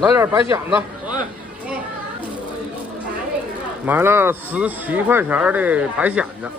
来点白蚬子。买了十七块钱的白蚬子，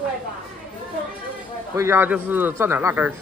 回家就是蘸点辣根吃。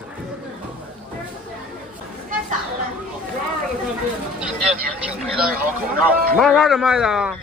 今天天挺佩戴好口罩。麻花怎么卖的啊？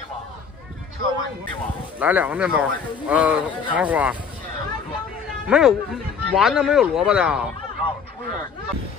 来两个面包，呃，麻花。没有丸子，没有萝卜的啊。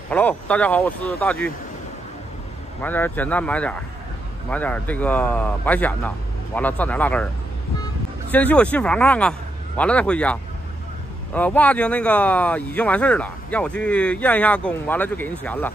Hello，大家好，我是大居。买点简单，买点，买点这个白蚬子，完了蘸点辣根儿。先去我新房看看，完了再回家。呃，挖井那个已经完事儿了，让我去验一下工，完了就给人钱了。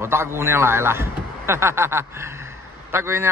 我大姑娘来了，哈哈哈哈！大闺女，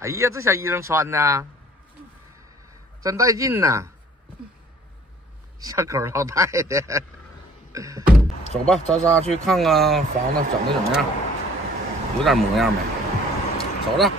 哎呀，这小衣裳穿的真带劲呐！小狗老太太，走吧，咱仨去看看房子整的怎么样，有点模样没？走着。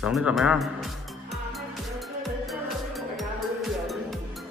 整的怎么样？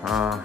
啊，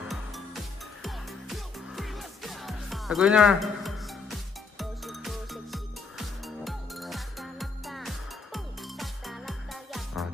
大闺女，啊，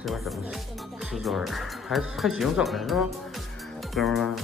这边整的瓷砖，还还行，整的是吧，哥们儿们，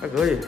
还可以。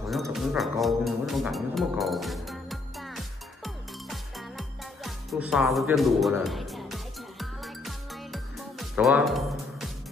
好像整的有点高呢，我怎么感觉这么高呢？都沙子变多了，走啊，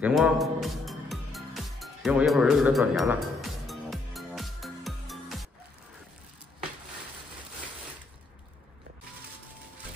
行不？行，我一会儿就给他转钱了。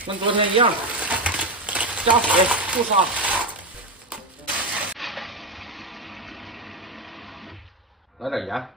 跟昨天一样，加水不杀。来点盐。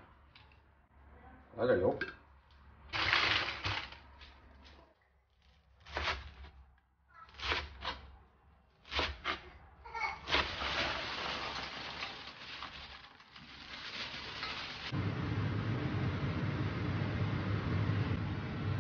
来点油，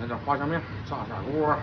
来点花生面，炸下锅。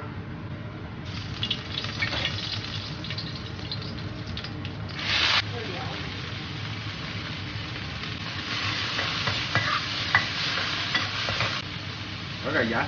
来点盐，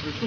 吃醋。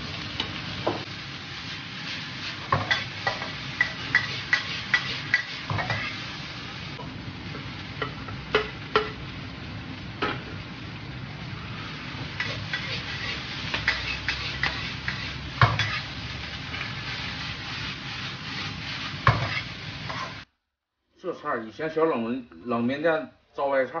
这菜以前小冷门冷面店招牌菜，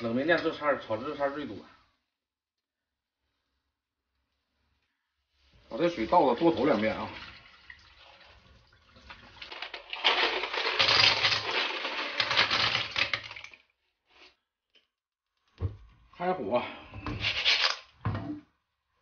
冷面店这菜炒这菜最多。把这水倒了，多投两遍啊！开火，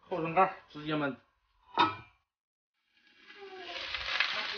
后身盖，直接焖。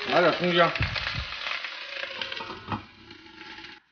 来点葱姜。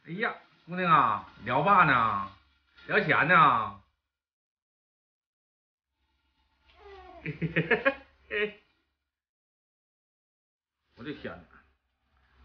哎呀，姑娘啊，聊爸呢？聊钱呢？嘿嘿嘿嘿。哎，我的天哪！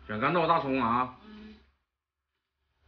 选干豆大葱啊！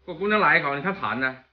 给我姑娘来一口，你看馋的。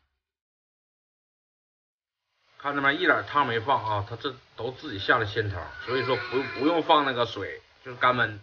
看着没，一点汤没放啊，它这都自己下的鲜汤，所以说不不用放那个水，就是干焖。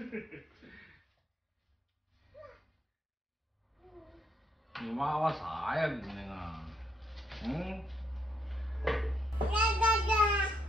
你挖挖啥呀，姑娘啊？嗯？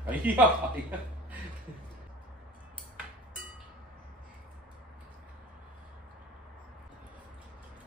哎呀，哎呀！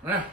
来，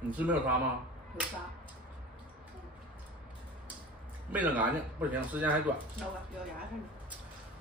你吃没有沙吗？有沙。没整干净，不行，时间还短。咬咬牙看着。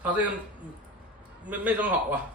他这个没没整好啊。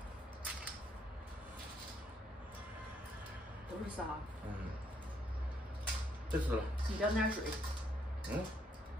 都是沙。嗯。别吃了。挤上点水。嗯。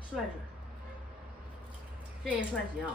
涮涮。这也算行。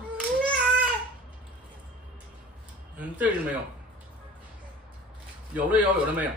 嗯，这是没有。有的有，有的没有。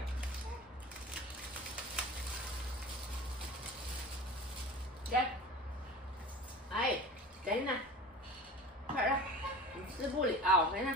不了，给你。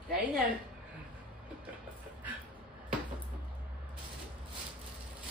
给你，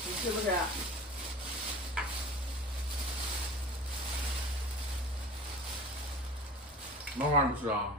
你吃不吃？什么玩意儿不吃啊？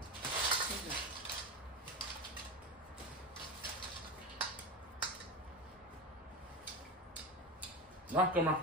来，哥们儿，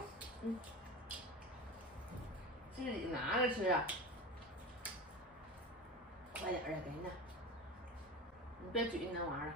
自己拿着吃啊！快点儿的，给你呢。你别举那玩意儿，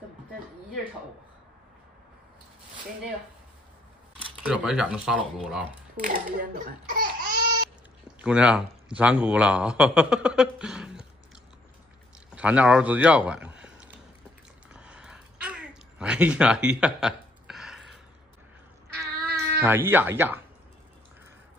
这这一劲儿瞅我。给你这个，这小白蚬子杀老多了啊！兔子时间短。姑娘，你馋哭了啊！馋的嗷嗷直叫唤。哎呀哎呀！哎呀哎呀！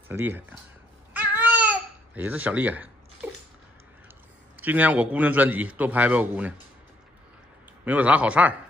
真厉害！哎呀，这小厉害！今天我姑娘专辑，多拍拍我姑娘。没有啥好事儿。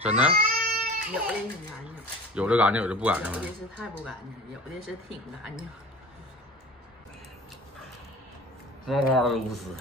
真的有的挺干净，有的干净，有的不干净有。的是太不干净，有的是挺干净。花花的都不吃。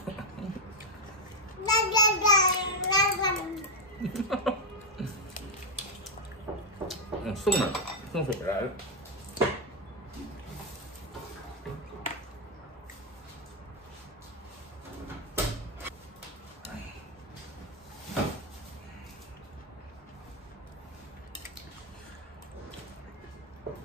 嗯，送的，送水来了。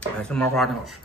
哎，这毛花挺好吃。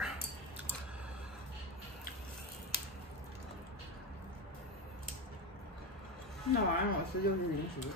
那玩意儿好吃就是零食。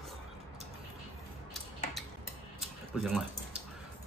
不行了，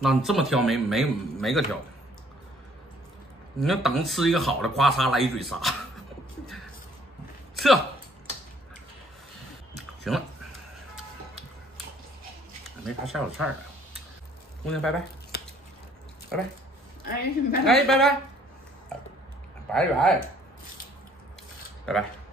那你这么挑没没没个挑。你要等吃一个好的，呱嚓来一嘴沙。撤，行了，没啥下手菜了。姑娘，拜拜，拜拜，哎，你别哎，拜拜，拜拜，拜拜。